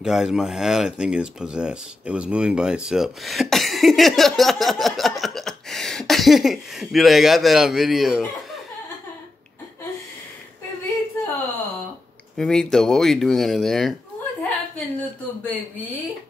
Guys, my hat I think is possessed. It was moving by itself. Dude, I got that on video. Bebito. Mimito, what were you doing under there? What happened, little baby?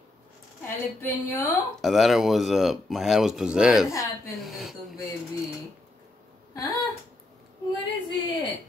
Jalapeno? I thought it was uh my hat was possessed. What happened, little baby? Huh? What is it?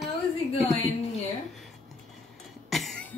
How is it going?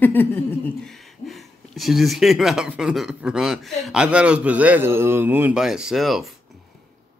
she just came out from the front. I thought it was possessed. It was moving by itself.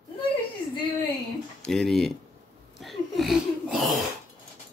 Look what she's doing. Idiot. oh,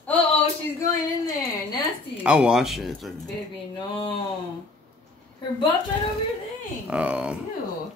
oh, she's going in there. Nasty. I'll wash it. Okay. Baby, no. Her butt's right over your thing. Oh. Ew.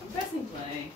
I'm pressing play.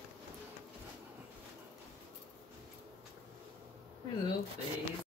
Her little face.